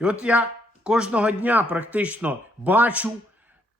І от я кожного дня практично бачу,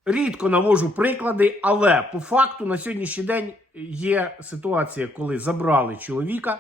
рідко навожу приклади, але по факту на сьогоднішній день є ситуація, коли забрали чоловіка,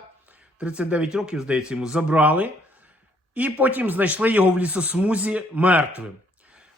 39 років, здається, йому забрали, і потім знайшли його в лісосмузі мертвим.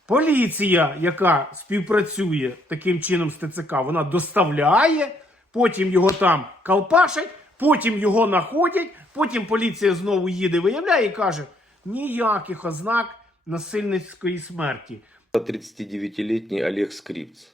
Поліція, яка співпрацює таким чином з ТЦК, вона доставляє, потім його там колпашать, потім його знаходять, потім поліція знову їде, виявляє і каже: ніяких ознак насильницької смерті. 39-летний Олег Скрипц.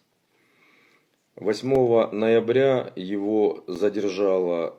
8 ноября его задержала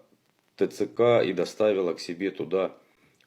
ТЦК и доставила к себе туда,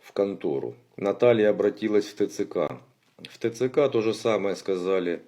в контору. Наталья обратилась в ТЦК. В ТЦК то же самое сказали.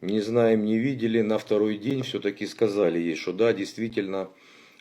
Не знаем, не видели. На второй день все-таки сказали ей, что да, действительно,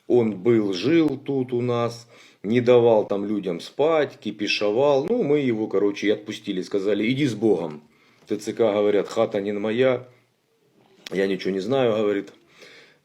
он был, жил тут у нас, не давал там людям спать, кипишевал. Ну, мы его, короче, и отпустили. Сказали, иди с Богом. ТЦК говорят, хата не моя, я ничего не знаю, говорит.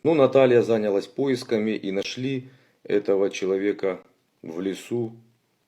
Ну, Наталья занялась поисками и нашли этого человека в лесу,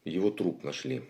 его труп нашли.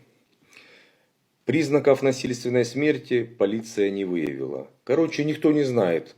Признаков насильственной смерти полиция не выявила. Короче, никто не знает,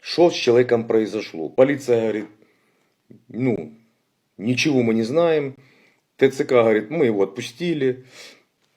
что с человеком произошло. Полиция говорит, ну, ничего мы не знаем. ТЦК говорит, мы его отпустили.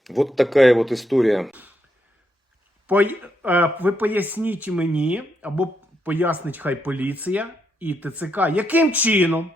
Вот такая вот история. Е, ви поясніть мені, або пояснить хай поліція і ТЦК, яким чином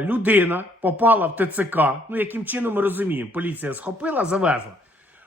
людина попала в ТЦК. Ну, яким чином ми розуміємо, поліція схопила, завезла,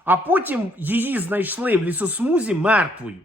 а потім її знайшли в лісосмузі мертвою.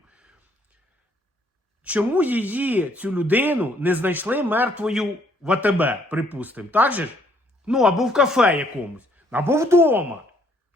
Чому її, цю людину, не знайшли мертвою в АТБ, припустимо, так же ж? Ну, або в кафе якомусь, або вдома.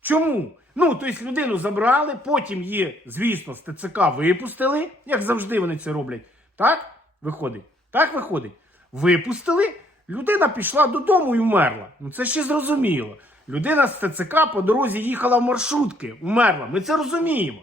Чому? Ну, тобто людину забрали, потім її, звісно, з ТЦК випустили, як завжди вони це роблять. Так? Виходить. Так виходить. Випустили, людина пішла додому і вмерла. Ну це ще зрозуміло. Людина з ТЦК по дорозі їхала в маршрутки, вмерла. Ми це розуміємо.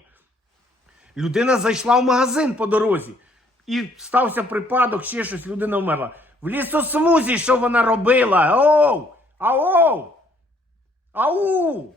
Людина зайшла в магазин по дорозі. І стався припадок, ще щось, людина вмерла. В лісосмузі, що вона робила? Оу! Ау! Ау!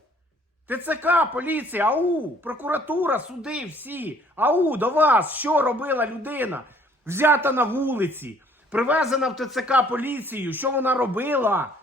ТЦК, поліція, ау! Прокуратура, суди, всі. Ау, до вас! Що робила людина? Взята на вулиці, привезена в ТЦК поліцію. Що вона робила?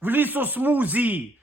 В лісосмузі.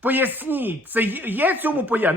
Поясніть, це є цьому пояснення?